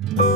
Mm-hmm.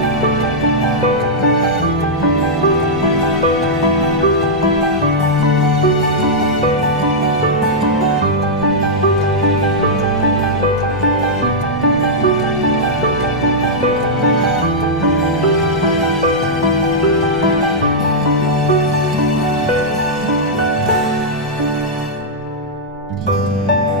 Música